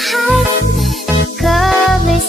hiding covers,